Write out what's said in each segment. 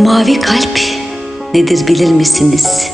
Mavi kalp nedir bilir misiniz?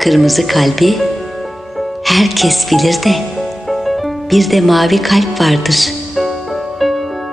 Kırmızı kalbi herkes bilir de bir de mavi kalp vardır.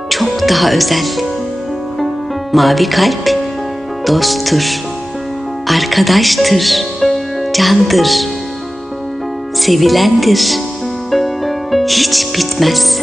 Çok daha özel. Mavi kalp dosttur, arkadaştır, candır, sevilendir. Hiç bitmez,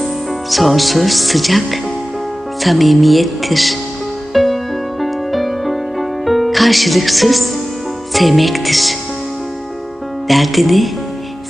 sonsuz sıcak samimiyettir. Karşılıksız sevmektir. Derdini,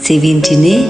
sevincini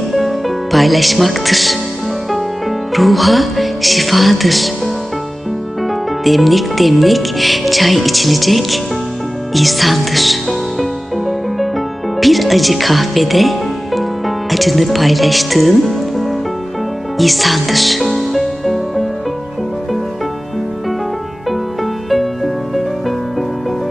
paylaşmaktır. Ruha şifadır. Demlik demlik çay içilecek insandır. Bir acı kahvede acını paylaştığın insandır.